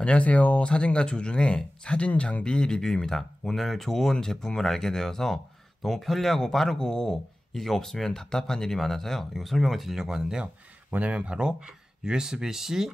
안녕하세요. 사진가 조준의 사진 장비 리뷰입니다. 오늘 좋은 제품을 알게 되어서 너무 편리하고 빠르고 이게 없으면 답답한 일이 많아서요. 이거 설명을 드리려고 하는데요. 뭐냐면 바로 USB-C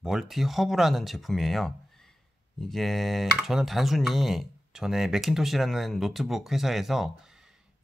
멀티 허브라는 제품이에요. 이게 저는 단순히 전에 맥킨토시라는 노트북 회사에서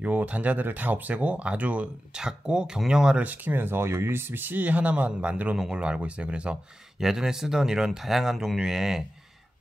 요 단자들을 다 없애고 아주 작고 경량화를 시키면서 요 USB-C 하나만 만들어 놓은 걸로 알고 있어요. 그래서 예전에 쓰던 이런 다양한 종류의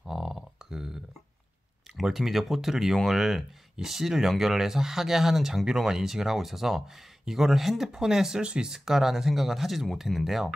어 그 멀티미디어 포트를 이용을 이 C를 연결을 해서 하게 하는 장비로만 인식을 하고 있어서 이거를 핸드폰에 쓸 수 있을까라는 생각은 하지도 못했는데요.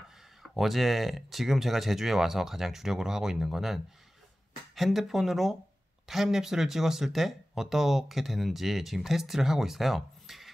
어제 지금 제가 제주에 와서 가장 주력으로 하고 있는 거는 핸드폰으로 timelapse를 찍었을 때 어떻게 되는지 지금 테스트를 하고 있어요.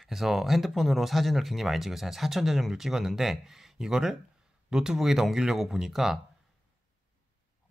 그래서 핸드폰으로 사진을 굉장히 많이 찍어서 한 4,000장 정도 찍었는데 이거를 노트북에다 옮기려고 보니까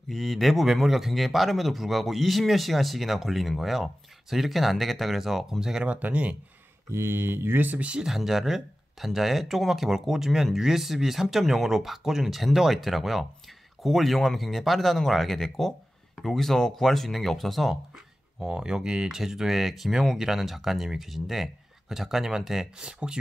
이 내부 메모리가 굉장히 빠름에도 불구하고 20몇 시간씩이나 걸리는 거예요. 그래서 이렇게는 안 되겠다 그래서 검색을 해봤더니 이 USB-C 단자를 단자에 조그맣게 뭘 꽂으면 USB 3.0으로 바꿔주는 젠더가 있더라고요. 그걸 이용하면 굉장히 빠르다는 걸 알게 됐고 여기서 구할 수 있는 게 없어서 어, 여기 제주도에 김영욱이라는 작가님이 계신데 그 작가님한테 혹시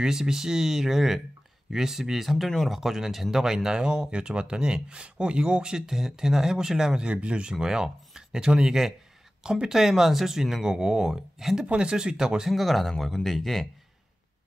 USB-C를 USB 3.0으로 바꿔주는 젠더가 있나요? 여쭤봤더니 어 이거 혹시 되, 나 해보실래 하면서 이거 밀려주신 거예요. 근데 저는 이게 컴퓨터에만 쓸 수 있는 거고 핸드폰에 쓸 수 있다고 생각을 안 한 거예요. 근데 이게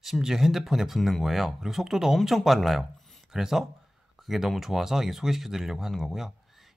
심지어 핸드폰에 붙는 거예요. 그리고 속도도 엄청 빨라요. 그래서 그게 너무 좋아서 이게 소개시켜 드리려고 하는 거고요.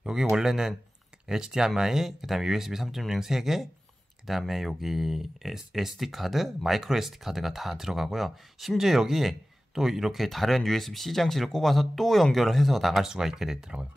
여기 원래는 HDMI, 그 다음에 USB 3.0 3개, 그 다음에 여기 SD 카드, 마이크로 SD 카드가 다 들어가고요. 심지어 여기 또 이렇게 다른 USB-C 장치를 꼽아서 또 연결을 해서 나갈 수가 있게 됐더라고요.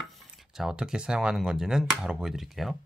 자, 어떻게 사용하는 건지는 바로 보여드릴게요.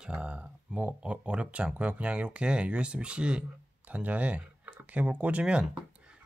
자, 뭐 어, 렵지 않고요. 그냥 이렇게 USB-C 단자에 케이블 꽂으면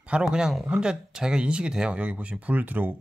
바로 그냥 혼자 자기가 인식이 돼요. 여기 보시면 불 들어오는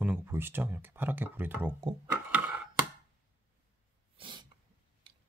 거 보이시죠? 이렇게 파랗게 불이 들어오고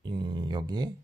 이 여기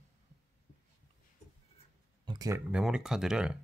이렇게 메모리 카드를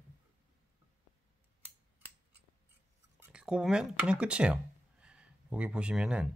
이렇게 꼽으면 그냥 끝이에요. 여기 보시면은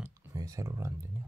음, 왜 세로로 안 되냐?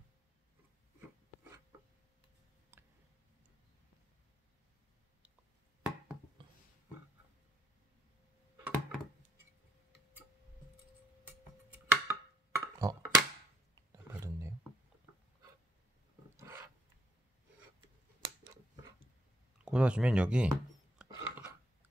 꽂아주면 여기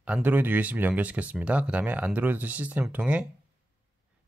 안드로이드 USB를 연결시켰습니다. 그 다음에 안드로이드 시스템을 통해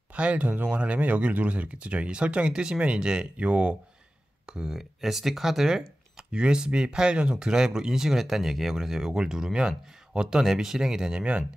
파일 전송을 하려면 여기를 누르서 이렇게 뜨죠. 이 설정이 뜨시면 이제 요 그 SD 카드를 USB 파일 전송 드라이브로 인식을 했다는 얘기예요. 그래서 이걸 누르면 어떤 앱이 실행이 되냐면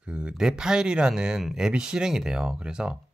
그 내 파일이라는 앱이 실행이 돼요. 그래서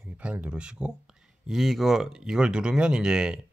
여기 파일 누르시고 이거 이걸 누르면 이제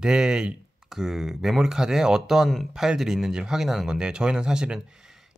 내 그 메모리 카드에 어떤 파일들이 있는지를 확인하는 건데 저희는 사실은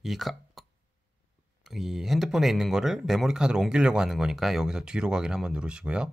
이, 가, 이 핸드폰에 있는 거를 메모리 카드로 옮기려고 하는 거니까 여기서 뒤로 가기를 한번 누르시고요.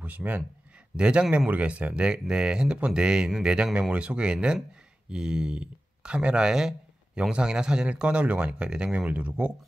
보시면 내장 메모리가 있어요. 내, 내 핸드폰 내에 있는 내장 메모리 속에 있는 이 카메라에 영상이나 사진을 꺼내려고 하니까 내장 메모리를 누르고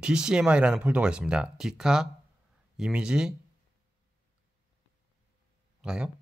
DCMI라는 폴더가 있습니다. 디카 이미지 가요?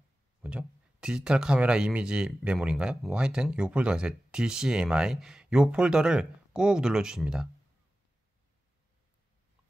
뭐죠? 디지털 카메라 이미지 메모리인가요? 뭐 하여튼 이 폴더가 있어요. DCMI 이 폴더를 꾹 눌러주십니다.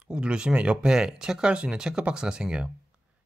꾹 누르시면 옆에 체크할 수 있는 체크박스가 생겨요.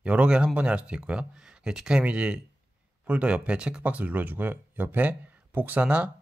여러 개를 한 번에 할 수도 있고요. 디카 이미지 폴더 옆에 체크박스 눌러주고요. 옆에 복사나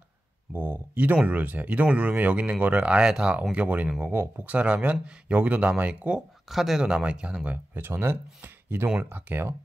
뭐 이동을 눌러주세요. 이동을 누르면 여기 있는 거를 아예 다 옮겨버리는 거고 복사를 하면 여기도 남아있고 카드에도 남아있게 하는 거예요. 그래서 저는 이동을 할게요.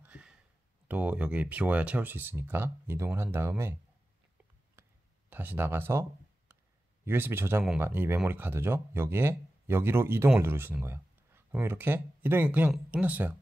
또 여기 비워야 채울 수 있으니까 이동을 한 다음에 다시 나가서 USB 저장 공간 이 메모리 카드죠? 여기에 여기로 이동을 누르시는 거예요. 그럼 이렇게 이동이 그냥 끝났어요.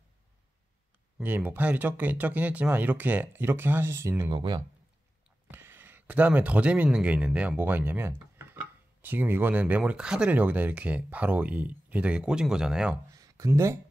이제 뭐 파일이 적긴, 적긴 했지만 이렇게 이렇게 하실 수 있는 거고요. 그 다음에 더 재밌는 게 있는데요. 뭐가 있냐면 지금 이거는 메모리 카드를 여기다 이렇게 바로 이 리더에 꽂은 거잖아요. 근데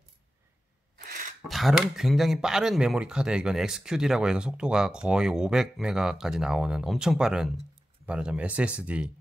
다른 굉장히 빠른 메모리 카드에 이건 XQD라고 해서 속도가 거의 500메가까지 나오는 엄청 빠른 말하자면 SSD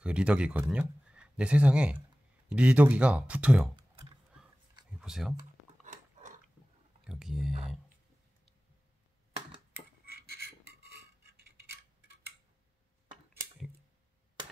그 리더기거든요. 근데 세상에 리더기가 붙어요. 여기 보세요. 여기에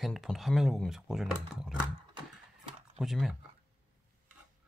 핸드폰 화면을 보면서 꽂으려니까 어려워요. 꽂으면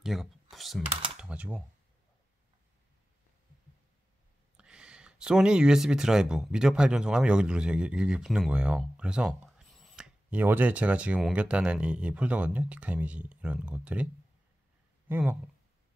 얘가 붙습니다. 붙어가지고 소니 USB 드라이브 미디어 파일 전송하면 여기 누르세요. 여기, 여기 붙는 거예요. 그래서 이 어제 제가 지금 옮겼다는 이, 이 폴더거든요. 디카 이미지 이런 것들이 이게 막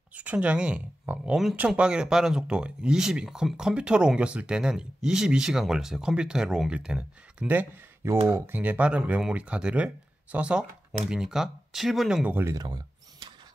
수천 장이 막 엄청 빠르, 빠른 속도 20 컴, 컴퓨터로 옮겼을 때는 22시간 걸렸어요. 컴퓨터로 옮길 때는. 근데 요 굉장히 빠른 메모리 카드를 써서 옮기니까 7분 정도 걸리더라고요.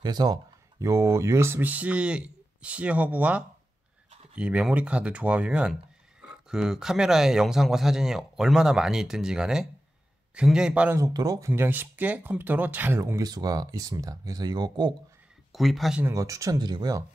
그래서 요 USB-C C 허브와 이 메모리 카드 조합이면 그 카메라의 영상과 사진이 얼마나 많이 있든지 간에 굉장히 빠른 속도로 굉장히 쉽게 컴퓨터로 잘 옮길 수가 있습니다. 그래서 이거 꼭 구입하시는 거 추천드리고요.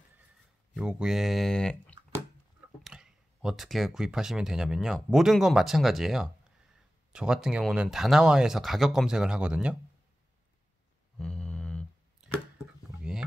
요거에 어떻게 구입하시면 되냐면요. 모든 건 마찬가지예요. 저 같은 경우는 다나와에서 가격 검색을 하거든요. 음, 여기에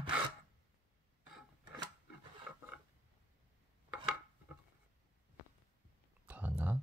다나와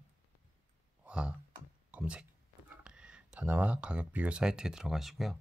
검색 다나와 가격 비교 사이트에 들어가시고요.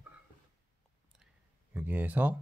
여기에서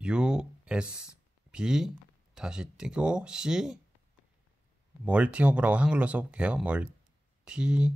USB 다시 쓰고 C 멀티 허브라고 한글로 써볼게요. 멀티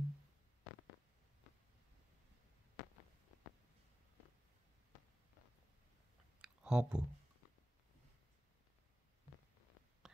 허브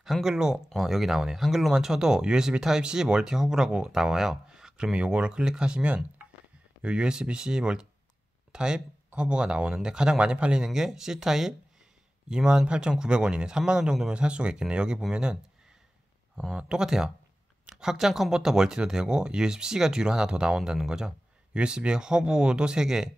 한글로 어, 여기 나오네. 한글로만 쳐도 USB Type-C 멀티 허브라고 나와요. 그러면 요거를 클릭하시면 요 USB-C 멀티 타입 허브가 나오는데 가장 많이 팔리는 게 C 타입 28,900원이네. 3만원 정도면 살 수가 있겠네. 여기 보면은 어, 똑같아요. 확장 컨버터 멀티도 되고 USB-C가 뒤로 하나 더 나온다는 거죠. USB 허브도 3개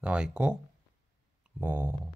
나와 있고 뭐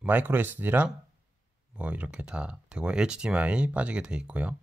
마이크로 SD랑 뭐 이렇게 다 되고 HDMI 빠지게 돼 있고요.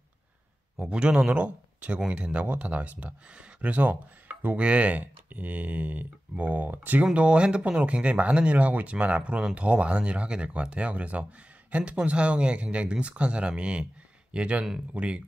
뭐 무전원으로 제공이 된다고 다 나와 있습니다. 그래서 요게 이 뭐 지금도 핸드폰으로 굉장히 많은 일을 하고 있지만 앞으로는 더 많은 일을 하게 될 것 같아요. 그래서 핸드폰 사용에 굉장히 능숙한 사람이 예전 우리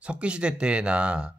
석기 시대 때나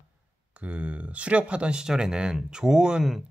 그 수렵하던 시절에는 좋은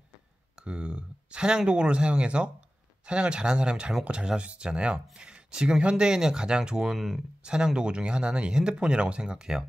그 사냥 도구를 사용해서 사냥을 잘하는 사람이 잘 먹고 잘 살 수 있었잖아요. 지금 현대인의 가장 좋은 사냥 도구 중에 하나는 이 핸드폰이라고 생각해요.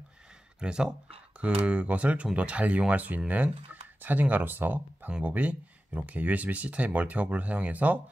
그래서 그것을 좀 더 잘 이용할 수 있는 사진가로서 방법이 이렇게 USB-C 타입 멀티허브를 사용해서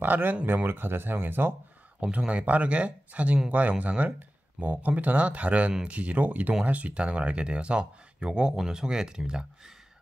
빠른 메모리 카드를 사용해서 엄청나게 빠르게 사진과 영상을 뭐 컴퓨터나 다른 기기로 이동을 할 수 있다는 걸 알게 되어서 요거 오늘 소개해 드립니다.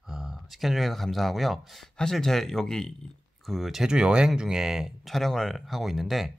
아, 시간 주셔서 감사하고요. 사실 제 여기 그 제주 여행 중에 촬영을 하고 있는데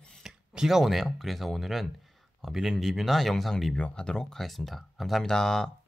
비가 오네요. 그래서 오늘은 어, 밀린 리뷰나 영상 리뷰 하도록 하겠습니다. 감사합니다.